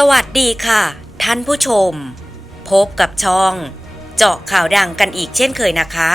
สวัสดีค่ะ ท่านผู้ชม พบกับช่อง เจาะข่าวดังกันอีกเช่นเคยนะคะ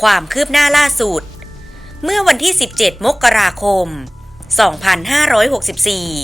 ความคืบหน้าล่าสุด เมื่อวันที่ 17 มกราคม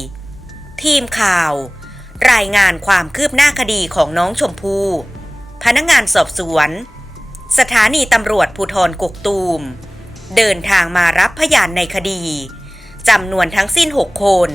2564 ทีมข่าว รายงานความคืบหน้าคดีของน้องชมพู่พนักงานสอบสวน สถานีตำรวจภูธรกกตูม เดินทางมารับพยานในคดีจำนวนทั้งสิ้น 6 คน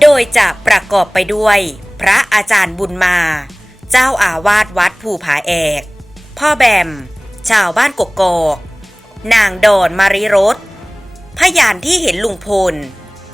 โดยจะประกอบไปด้วย พระอาจารย์บุญมา เจ้าอาวาสวัดภูผาแอก พ่อแบม ชาวบ้านกกอกนางดอนมาริรสพยานที่เห็นลุงพล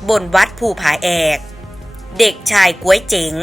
บนวัดภูผาแอก เด็กชายก้วยเจ๋ง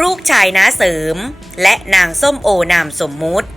ลูกชายน้าเสริม และนางส้มโอนามสมมุติ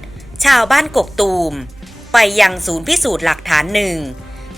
ชาวบ้านกกตูม ไปยังศูนย์พิสูจน์หลักฐานหนึ่ง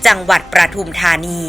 จังหวัดประทุมธานี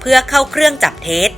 เพื่อเข้าเครื่องจับเท็จ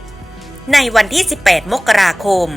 ในวันที่ 18 มกราคม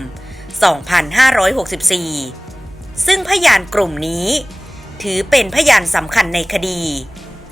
2564 ซึ่งพยานกลุ่มนี้ ถือเป็นพยานสำคัญในคดี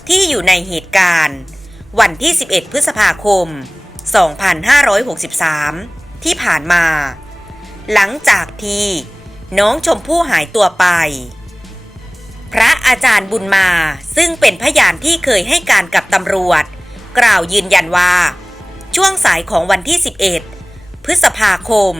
ที่อยู่ในเหตุการณ์ วันที่ 11 พฤษภาคม 2563 ที่ผ่านมา หลังจากที่น้องชมพู่หายตัวไป พระอาจารย์บุญมาซึ่งเป็นพยานที่เคยให้การกับตำรวจ กล่าวยืนยันว่า ช่วงสายของวันที่11 ฤษภาคม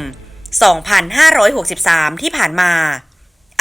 2563 ที่ผ่านมา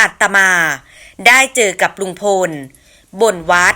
อัตมา ได้เจอกับลุงพล บนวัด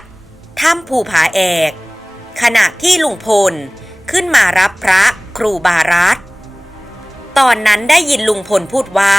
ถ้ำภูผาแอก ขณะที่ลุงพลขึ้นมารับพระครูบารัตตอนนั้นได้ยินลุงพลพูดว่า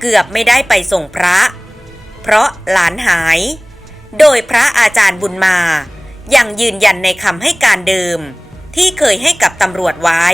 เกือบไม่ได้ไปส่งพระ เพราะหลานหาย โดยพระอาจารย์บุญมายังยืนยันในคำให้การเดิม ที่เคยให้กับตำรวจไว้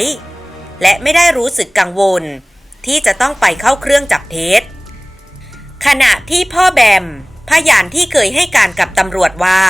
และไม่ได้รู้สึกกังวล ที่จะต้องไปเข้าเครื่องจับเท็จ ขณะที่พ่อแบม พยานที่เคยให้การกับตำรวจว่า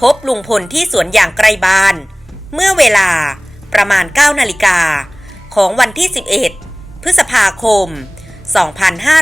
พบลุงพลที่สวนอย่างใกล้บ้าน เมื่อเวลาประมาณ 9 นาฬิกา ของวันที่ 11 พฤษภาคม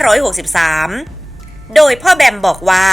2563 โดยพ่อแบมบอกว่า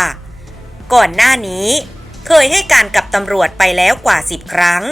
ก่อนหน้านี้เคยให้การกับตำรวจไปแล้วกว่า 10 ครั้ง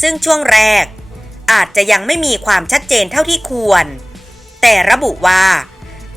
ซึ่งช่วงแรก อาจจะยังไม่มีความชัดเจนเท่าที่ควร แต่ระบุว่า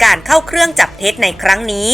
การเข้าเครื่องจับเท็จในครั้งนี้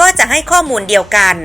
ก็จะให้ข้อมูลเดียวกัน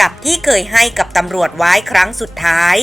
กับที่เคยให้กับตำรวจไว้ครั้งสุดท้าย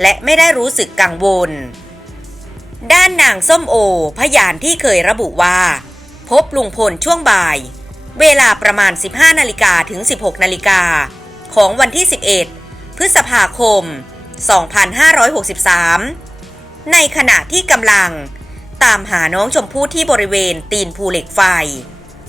และไม่ได้รู้สึกกังวล ด้านนางส้มโอ พยานที่เคยระบุว่า พบลุงพลช่วงบ่าย เวลาประมาณ 15นาฬิกาถึง 16นาฬิกาของวันที่ 11 พฤษภาคม 2563 ในขณะที่กำลัง ตามหาน้องชมพู่ที่บริเวณตีนภูเหล็กไฟ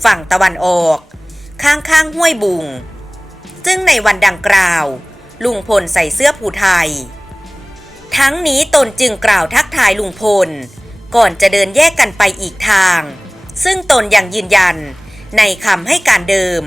ฝั่งตะวันออก ข้างๆห้วยบุง ซึ่งในวันดังกล่าว ลุงพลใส่เสื้อภูไทย ทั้งนี้ตนจึงกล่าวทักทายลุงพล ก่อนจะเดินแยกกันไปอีกทาง ซึ่งตนยังยืนยันในคำให้การเดิม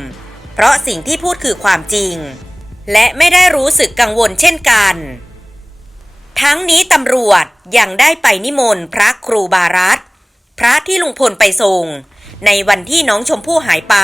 เพราะสิ่งที่พูดคือความจริง และไม่ได้รู้สึกกังวลเช่นกัน ทั้งนี้ตำรวจยังได้ไปนิมนต์พระครูบารัตพระที่ลุงพลไปส่ง ในวันที่น้องชมพู่หายไป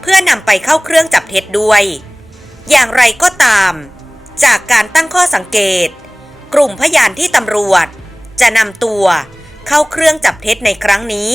เพื่อนำไปเข้าเครื่องจับเท็จด้วย อย่างไรก็ตาม จากการตั้งข้อสังเกต กลุ่มพยานที่ตำรวจ จะนำตัวเข้าเครื่องจับเท็จในครั้งนี้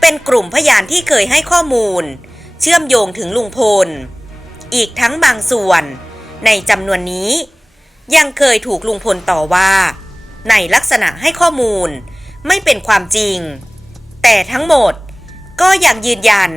เป็นกลุ่มพยานที่เคยให้ข้อมูล เชื่อมโยงถึงลุงพล อีกทั้งบางส่วน ในจำนวนนี้ ยังเคยถูกลุงพลต่อว่า ในลักษณะให้ข้อมูล ไม่เป็นความจริง แต่ทั้งหมดก็ยังยืนยัน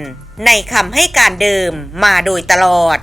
ในคำให้การเดิมมาโดยตลอด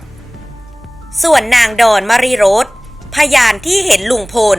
ส่วนนางดอนมารีรสพยานที่เห็นลุงพล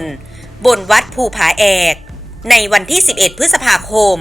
บนวัดภูผาแอก ในวันที่ 11 พฤษภาคม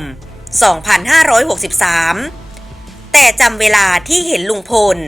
2563 แต่จำเวลาที่เห็นลุงพล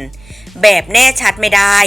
แบบแน่ชัดไม่ได้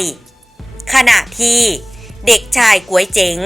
ขณะที่ เด็กชายก๋วยเจ๋ง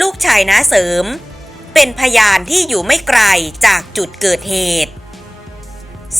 ลูกชายน้าเสริม เป็นพยานที่อยู่ไม่ไกลจากจุดเกิดเหตุ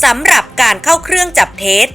สำหรับการเข้าเครื่องจับเท็จ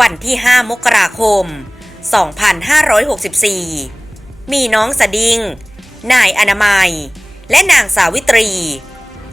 วันที่ 5 มกราคม 2564 มีน้องสดิงนายอนามัย และนางสาวิตรี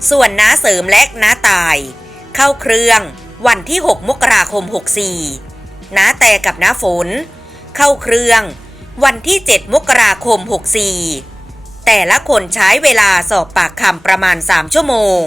ส่วนน้าเสริมและน้าตาย เข้าเครื่องวันที่ 6 มกราคม 64น้าแต่กับน้าฝน เข้าเครื่อง วันที่ 7 มกราคม 64 แต่ละคนใช้เวลาสอบปากคำประมาณ 3 ชั่วโมง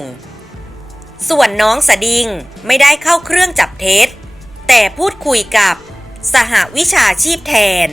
ส่วนน้องสดิงไม่ได้เข้าเครื่องจับเท็จ แต่พูดคุยกับสหวิชาชีพแทน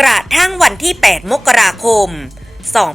กระทั่งวันที่ 8 มกราคม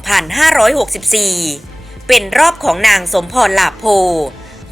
2564 เป็นรอบของนางสมพรหลาโพ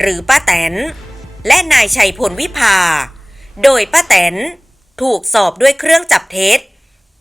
หรือป้าแตน และนายชัยพลวิภา โดยป้าแตน ถูกสอบด้วยเครื่องจับเท็จ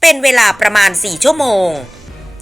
เป็นเวลาประมาณ 4 ชั่วโมง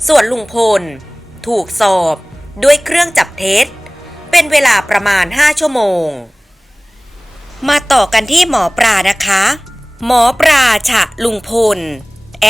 ส่วนลุงพล ถูกสอบด้วยเครื่องจับเท็จ เป็นเวลาประมาณ 5 ชั่วโมง มาต่อกันที่หมอปลานะคะ หมอปลาฉะลุงพล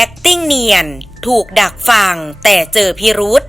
acting เนียน ถูกดักฟังแต่เจอพิรุษ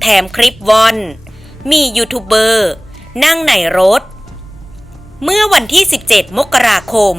แถมคลิปวอน มียูทูบเบอร์ นั่งในรถ เมื่อวันที่ 17 มกราคม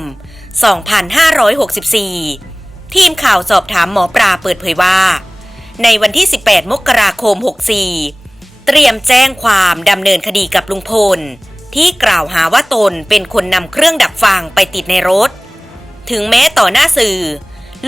2564 ทีมข่าวสอบถามหมอปลาเปิดเผยว่า ในวันที่ 18 มกราคม 64 เตรียมแจ้งความดำเนินคดีกับลุงพล ที่กล่าวหาว่าตนเป็นคนนำเครื่องดักฟังไปติดในรถ ถึงแม้ต่อหน้าสื่อ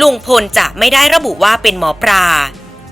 ลุงพลจะไม่ได้ระบุว่าเป็นหมอปลา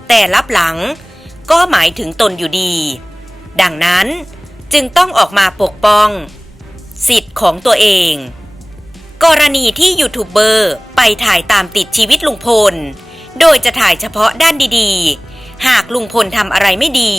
แต่ลับหลังก็หมายถึงตนอยู่ดี ดังนั้นจึงต้องออกมาปกป้อง สิทธิ์ของตัวเอง กรณีที่ยูทูบเบอร์ไปถ่ายตามติดชีวิตลุงพล โดยจะถ่ายเฉพาะด้านดีๆ หากลุงพลทำอะไรไม่ดี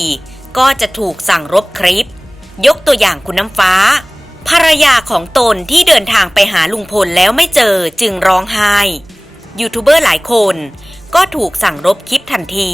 ก็จะถูกสั่งรบคลิป ยกตัวอย่างคุณน้ำฟ้า ภรรยาของตนที่เดินทางไปหาลุงพลแล้วไม่เจอจึงร้องไห้ยูทูบเบอร์หลายคนก็ถูกสั่งรบคลิปทันที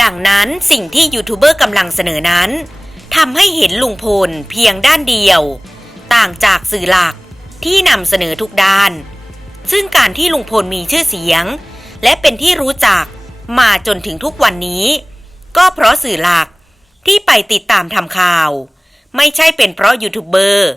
ดังนั้นสิ่งที่ยูทูบเบอร์กำลังเสนอนั้นทำให้เห็นลุงพลเพียงด้านเดียว ต่างจากสื่อหลัก ที่นำเสนอทุกด้าน ซึ่งการที่ลุงพลมีชื่อเสียง และเป็นที่รู้จักมาจนถึงทุกวันนี้ ก็เพราะสื่อหลักที่ไปติดตามทำข่าว ไม่ใช่เป็นเพราะยูทูบเบอร์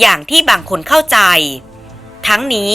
อย่างที่บางคนเข้าใจ ทั้งนี้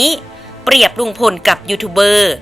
เปรียบลุงพลกับยูทูบเบอร์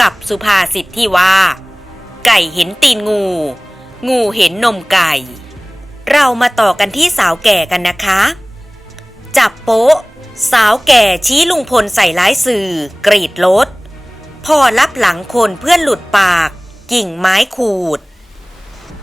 กับสุภาษิตที่ว่า ไก่เห็นตีนงู งูเห็นนมไก่ เรามาต่อกันที่สาวแก่กันนะคะ จับโป๊ะ สาวแก่ชี้ลุงพลใส่ร้ายสื่อ กรีดรถพอรับหลังคนเพื่อนหลุดปาก กิ่งไม้ขูด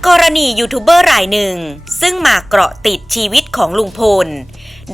กรณียูทูบเบอร์รายหนึ่ง ซึ่งมาเกาะติดชีวิตของลุงพล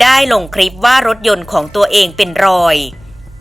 ได้ลงคลิปว่ารถยนต์ของตัวเองเป็นรอย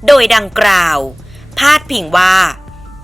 โดยดังกล่าว พาดพิงว่า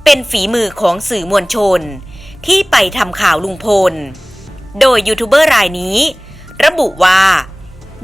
เป็นฝีมือของสื่อมวลชน ที่ไปทำข่าวลุงพล โดยยูทูบเบอร์รายนี้ ระบุว่า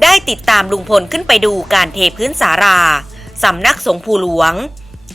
ได้ติดตามลุงพลขึ้นไปดูการเทพื้นสาราสำนักสงฆ์ภูหลวง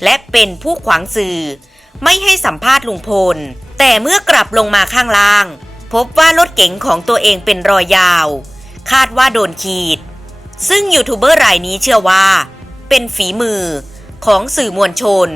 และเป็นผู้ขวางสื่อ ไม่ให้สัมภาษณ์ลุงพล แต่เมื่อกลับลงมาข้างล่าง พบว่ารถเก๋งของตัวเองเป็นรอยยาว คาดว่าโดนขีด ซึ่งยูทูบเบอร์รายนี้เชื่อว่า เป็นฝีมือของสื่อมวลชน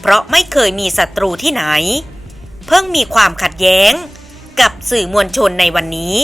เพราะไม่เคยมีศัตรูที่ไหน เพิ่งมีความขัดแย้งกับสื่อมวลชนในวันนี้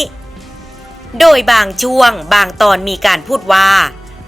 โดยบางช่วงบางตอนมีการพูดว่า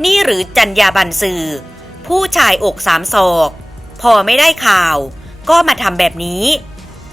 นี่หรือจัญญาบันสื่อ ผู้ชายอกสามศอก พอไม่ได้ข่าว ก็มาทำแบบนี้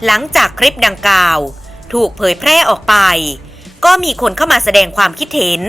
หลังจากคลิปดังกล่าว ถูกเผยแพร่ออกไป ก็มีคนเข้ามาแสดงความคิดเห็น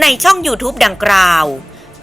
ในช่อง YouTube ดังกล่าว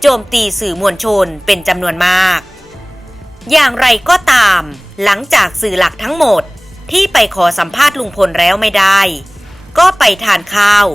โจมตีสื่อมวลชนเป็นจำนวนมาก อย่างไรก็ตาม หลังจากสื่อหลักทั้งหมดที่ไปขอสัมภาษณ์ลุงพลแล้วไม่ได้ ก็ไปทานข้าว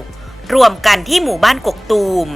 รวมกันที่หมู่บ้านกกตูม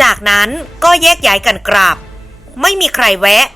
จากนั้นก็แยกย้ายกันกลับ ไม่มีใครแวะ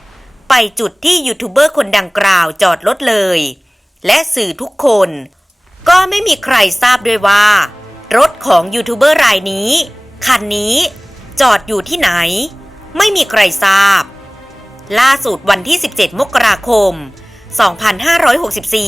ไปจุดที่ยูทูบเบอร์คนดังกล่าวจอดรถเลย และสื่อทุกคน ก็ไม่มีใครทราบด้วยว่า รถของยูทูบเบอร์รายนี้ คันนี้จอดอยู่ที่ไหน ไม่มีใครทราบ ล่าสุดวันที่ 17 มกราคม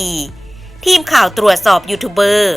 2564 ทีมข่าวตรวจสอบยูทูบเบอร์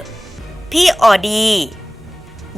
พี่ออดี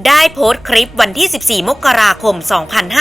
ได้โพสต์คลิปวันที่ 14 มกราคม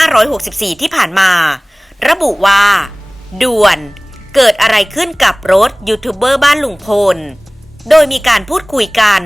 2564 ที่ผ่านมา ระบุว่า ด่วน เกิดอะไรขึ้นกับรถยูทูบเบอร์บ้านลุงพล โดยมีการพูดคุยกัน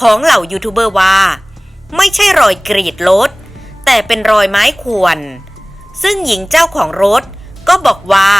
ของเหล่ายูทูบเบอร์ว่า ไม่ใช่รอยกรีดรถ แต่เป็นรอยไม้ข่วน ซึ่งหญิงเจ้าของรถก็บอกว่า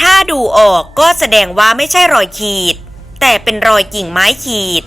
ถ้าดูออกก็แสดงว่าไม่ใช่รอยขีด แต่เป็นรอยกิ่งไม้ขีด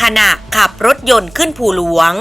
ขณะขับรถยนต์ขึ้นภูหลวง